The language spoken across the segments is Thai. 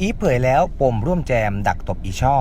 อีฟเผยแล้วปมร่วมแจมดักตบอีช่อ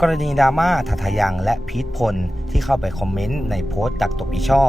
กรณีดราม่าทาทยังและพีทพล ที่เข้าไปคอมเมนต์ในโพสต์ดักตบอีช่อ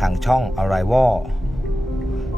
ทางช่อง Arrival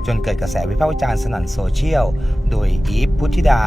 จนเกิดกระแสวิพากษ์วิจารณ์สนั่นโซเชียล โดยอีฟพุทธิดา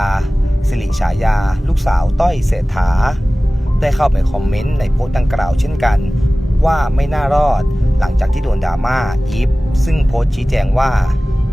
สิริฉายา ลูกสาวต้อยเศรษฐา ได้เข้าไปคอมเมนต์ในโพสต์ดังกล่าวเช่นกัน ว่าไม่น่ารอด หลังจากที่โดนดราม่าอีฟซึ่งโพสต์ชี้แจงว่า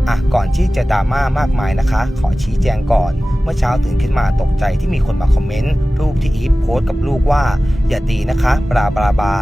อะก่อนที่จะดราม่ามากมายนะคะ ขอชี้แจงก่อน เมื่อเช้าตื่นขึ้นมาตกใจที่มีคนมาคอมเมนต์รูปที่อีฟโพสต์กับลูกว่า อย่าตีนะคะบลาบลาบา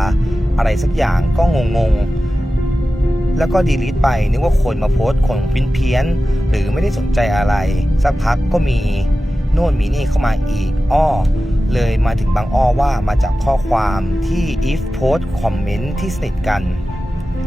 อะไรสักอย่างก็งงงๆแล้วก็ดีลิทไปนึกว่าคนมาโพสต์คนพินเพี้ยน หรือไม่ได้สนใจอะไร สักพักก็มีโน่นมีนี่เข้ามาอีก อ้อ เลยมาถึงบางอ้อว่ามาจากข้อความที่อีฟโพสต์คอมเมนต์ที่สนิทกัน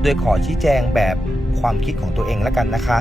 โดยขอชี้แจงแบบความคิดของตัวเองแล้วกันนะคะ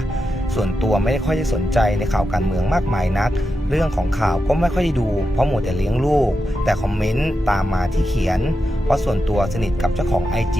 ส่วนตัวไม่ได้ค่อยได้สนใจในข่าวการเมืองมากมายนัก เรื่องของข่าวก็ไม่ค่อยได้ดู เพราะหมดแต่เลี้ยงลูก แต่คอมเมนต์ตามมาที่เขียน เพราะส่วนตัวสนิทกับเจ้าของ IG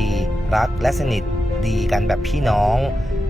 รักและสนิทดีกันแบบพี่น้อง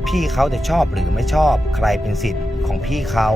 พี่เขาจะชอบหรือไม่ชอบใครเป็นสิทธิ์ของพี่เขา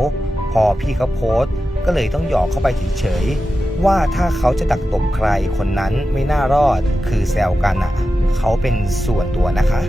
พอพี่เขาโพสต์ ก็เลยต้องหยอกเข้าไปเฉยๆ ว่าถ้าเขาจะตักตบใครคนนั้นไม่น่ารอดคือแซวกันอะ เขาเป็นส่วนตัวนะคะ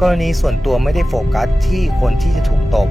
กรณีส่วนตัวไม่ได้โฟกัสที่คนที่จะถูกตบ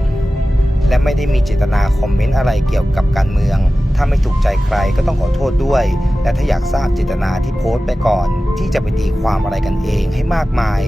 และไม่ได้มีเจตนาคอมเมนต์อะไรเกี่ยวกับการเมือง ถ้าไม่ถูกใจใครก็ต้องขอโทษด้วย และถ้าอยากทราบเจตนาที่โพสต์ไปก่อน ที่จะไปตีความอะไรกันเองให้มากมาย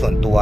ส่วนตัว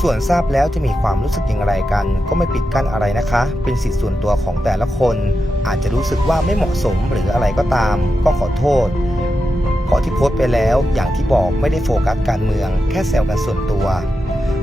ส่วนทราบแล้วจะมีความรู้สึกอย่างไรกัน ก็ไม่ปิดกั้นอะไรนะคะ เป็นสิทธิส่วนตัวของแต่ละคน อาจจะรู้สึกว่าไม่เหมาะสมหรืออะไรก็ตาม ก็ขอโทษขอที่โพสต์ไปแล้ว อย่างที่บอกไม่ได้โฟกัสการเมือง แค่แซวกันส่วนตัว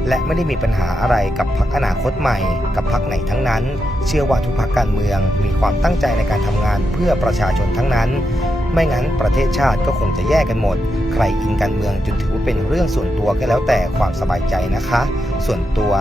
และไม่ได้มีปัญหาอะไรกับพรรคอนาคตใหม่ กับพรรคไหนทั้งนั้น เชื่อว่าทุกพรรคการเมืองมีความตั้งใจในการทำงานเพื่อประชาชนทั้งนั้น ไม่งั้นประเทศชาติก็คงจะแยกกันหมด ใครอินการเมืองจนถือว่าเป็นเรื่องส่วนตัวก็แล้วแต่ความสบายใจนะคะ ส่วนตัว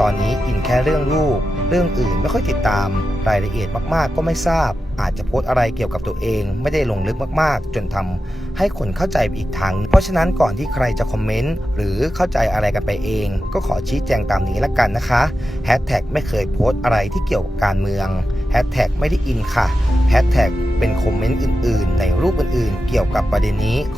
ตอนนี้อินแค่เรื่องลูก เรื่องอื่นไม่ค่อยติดตาม รายละเอียดมากๆ ก็ไม่ทราบ อาจจะโพสต์อะไรเกี่ยวกับตัวเอง ไม่ได้ลงลึกมากๆ จนทำให้คนเข้าใจอีกทาง เพราะฉะนั้นก่อนที่ใครจะคอมเมนต์หรือเข้าใจอะไรกันไปเอง ก็ขอชี้แจงตามนี้ละกันนะคะแฮชแท็กไม่เคยโพสต์อะไรที่เกี่ยวกับการเมืองแฮชแท็กไม่ได้อินค่ะแฮชแท็กเป็นคอมเมนต์อื่น ๆ ในรูปอื่น ๆ เกี่ยวกับประเด็นนี้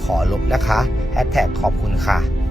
ขอลบนะคะแฮชแท็กขอบคุณค่ะ